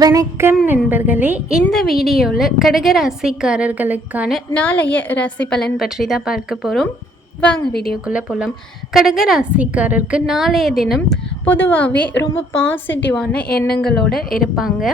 வணக்கம் நண்பர்களே இந்த வீடியோவில் கடகராசிக்காரர்களுக்கான நாளைய ராசி பலன் பற்றி தான் பார்க்க போகிறோம் வாங்க வீடியோக்குள்ளே போகலாம் கடகராசிக்காரருக்கு நாளைய தினம் பொதுவாகவே ரொம்ப பாசிட்டிவான எண்ணங்களோடு இருப்பாங்க.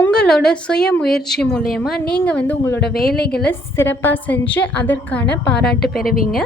உங்களோட சுய முயற்சி மூலயமா நீங்கள் வந்து உங்களோட வேலைகளை சிறப்பாக செஞ்சு அதற்கான பாராட்டு பெறுவீங்க.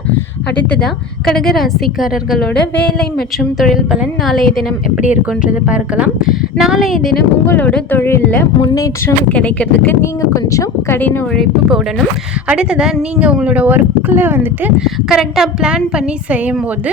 அடுத்ததாக கடகராசிக்காரர்களோட வேலை மற்றும் தொழில் பலன் நாளைய தினம் எப்படி இருக்குன்றதை பார்க்கலாம். நாளைய தினம் உங்களோட தொழிலில் முன்னேற்றம் கிடைக்கிறதுக்கு நீங்கள் கொஞ்சம் கடின உழைப்பு போடணும். அடுத்ததாக நீங்கள் உங்களோட ஒர்க்கில் வந்துட்டு கரெக்டாக பிளான் பண்ணி செய்யும்போது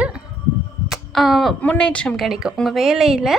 முன்னேற்றம் கிடைக்கும். உங்கள் வேலையில்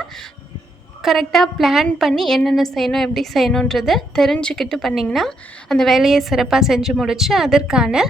கரெக்டாக பிளான் பண்ணி என்னென்ன செய்யணும் எப்படி செய்யணுன்றதை தெரிஞ்சுக்கிட்டு பண்ணிங்கன்னா அந்த வேலையை சிறப்பாக செஞ்சு முடித்து அதற்கான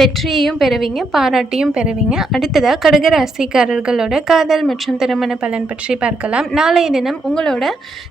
வெற்றியையும் பெறுவீங்க பாராட்டியும் பெறுவீங்க. அடுத்ததாக கடக ராசிக்காரர்களோட காதல் மற்றும் திருமண பலன் பற்றி பார்க்கலாம். நாளைய தினம் உங்களோட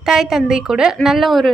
தாய் தந்தை கூட நல்ல ஒரு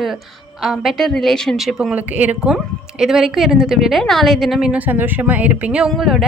பெட்டர் ரிலேஷன்ஷிப் உங்களுக்கு இருக்கும். இது வரைக்கும் இருந்ததை விட நாளைய தினம் இன்னும் சந்தோஷமாக இருப்பீங்க. உங்களோட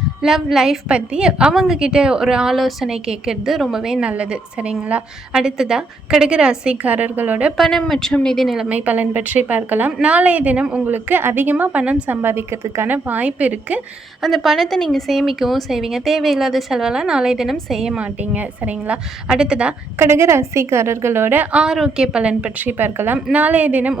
லவ் லைஃப் பற்றி அவங்கக்கிட்ட ஒரு ஆலோசனை கேட்குறது ரொம்பவே நல்லது சரிங்களா? அடுத்ததாக கடகராசிக்காரர்களோட பணம் மற்றும் நிதி நிலைமை பலன் பற்றி பார்க்கலாம். நாளைய தினம் உங்களுக்கு அதிகமாக பணம் சம்பாதிக்கிறதுக்கான வாய்ப்பு இருக்குது அந்த பணத்தை நீங்கள் சேமிக்கவும் செய்வீங்க. தேவையில்லாத செலவெல்லாம் நாளைய தினம் செய்ய மாட்டீங்க சரிங்களா? அடுத்ததாக கடகராசிக்காரர்களோட ஆரோக்கிய பலன் பற்றி பார்க்கலாம். நாளைய தினம்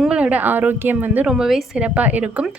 உங்களோட ஆரோக்கியம் வந்து ரொம்பவே சிறப்பாக இருக்கும்.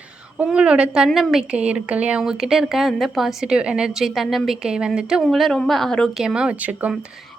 உங்களோட தன்னம்பிக்கை இருக்கு இல்லையா? உங்ககிட்ட இருக்க அந்த பாசிட்டிவ் எனர்ஜி தன்னம்பிக்கை வந்துட்டு உங்களை ரொம்ப ஆரோக்கியமாக வச்சுக்கும்.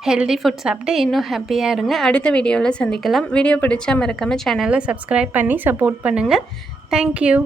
ஹெல்தி ஃபுட் சாப்பிட்டு இன்னும் ஹாப்பியாக இருங்க. அடுத்த வீடியோவில் சந்திக்கலாம். வீடியோ பிடிச்சா மறக்காமல் சேனலை சப்ஸ்கிரைப் பண்ணி சப்போர்ட் பண்ணுங்கள் தேங்க்யூ